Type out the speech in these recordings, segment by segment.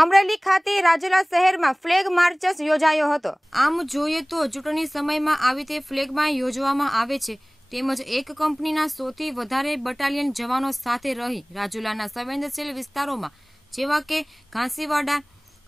અમરેલી ખાતે રાજુલા શહેરમાં ફ્લેગ માર્ચસ યોજાયો હતો. આમ જોઈએ તો ચૂંટણી સમયમાં આવી તે ફ્લેગમાં યોજવામાં આવે છે. તેમજ એક કંપનીના સૌથી વધારે બટાલિયન જવાનો સાથે રહી રાજુલાના સંવેદનશીલ વિસ્તારોમાં, જેવા કે ઘાંસીવાડા,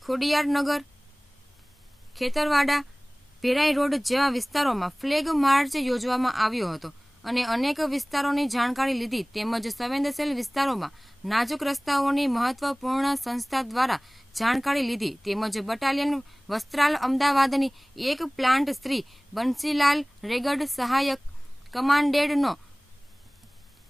ખોડિયારનગર, ખેતરવાડા, ભેરાઈ રોડ જેવા વિસ્તારોમાં ફ્લેગ માર્ચ યોજવામાં આવ્યો હતો. અને અનેક વિસ્તારોની જાણકારી લીધી તેમજ સંવેદનશીલ વિસ્તારોમાં નાજુક રસ્તાઓની મહત્વપૂર્ણ સંસ્થા દ્વારા જાણકારી લીધી તેમજ બટાલિયન વસ્ત્રાલ અમદાવાદની એક પ્લાન્ટ શ્રી બંસીલાલ રેગડ સહાયક કમાન્ડેડનો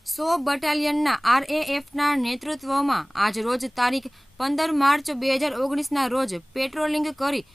સો બટાલિયનના આરએએફના નેતૃત્વમાં આજ રોજ તારીખ પંદર માર્ચ બે હજાર ઓગણીસના રોજ પેટ્રોલિંગ કરી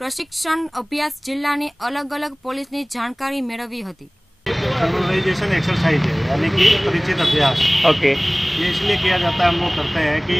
પ્રશિક્ષણ અભ્યાસ જિલ્લાની અલગ અલગ પોલીસની જાણકારી મેળવી હતી. सिविलाइजेशन एक्सरसाइज है यानी कि परिचित अभ्यास। ओके ये इसलिए किया जाता है हम लोग करते हैं कि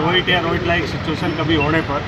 रोइट या रोइट लाइक सिचुएशन कभी होने पर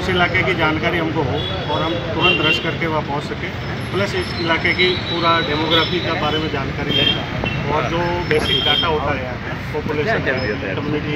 उस इलाके की जानकारी हमको हो और हम तुरंत रश करके वहाँ पहुँच सके। प्लस इस इलाके की पूरा डेमोग्राफी का बारे में जानकारी लें और जो बेसिक डाटा होता है यहाँ पॉपुलेशन कम्युनिटी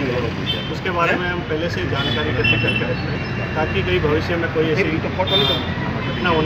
उसके बारे में हम पहले से जानकारी इकट्ठी करके रखते हैं ताकि कहीं भविष्य में कोई ऐसी घटना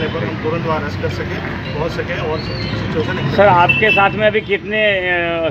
होने पर हम तुरंत वहाँ रेस्ट कर सकें पहुँच सकें और सिचुएशन सर आपके साथ में अभी कितने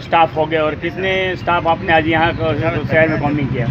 स्टाफ हो गए और कितने स्टाफ आपने आज यहाँ शहर में कॉम्बिंग किया?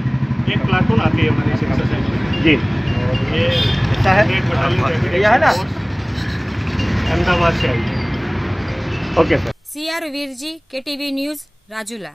एक प्लाटून आती तो है हमारी एक्सरसाइज जी। अहमदाबाद से आई okay sir. C R Veer ji के टी वी न्यूज़ राजूला।